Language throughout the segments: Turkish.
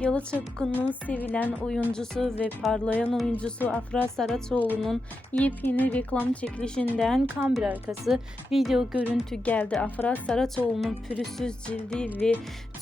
Yalı Çapkın'ın sevilen oyuncusu ve parlayan oyuncusu Afra Saratoğlu'nun yepyeni reklam çekilişinden kamera arkası video görüntü geldi. Afra Saratoğlu'nun pürüzsüz cildi ve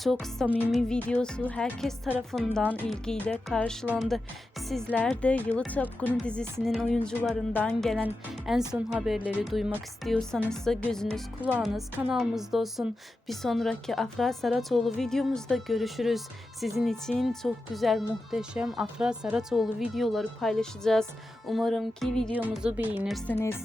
çok samimi videosu herkes tarafından ilgiyle karşılandı. Sizler de Yalı Çapkını dizisinin oyuncularından gelen en son haberleri duymak istiyorsanız da gözünüz kulağınız kanalımızda olsun. Bir sonraki Afra Saratoğlu videomuzda görüşürüz. Sizin için çok güzel muhteşem Afra Saratoğlu videoları paylaşacağız. Umarım ki videomuzu beğenirsiniz.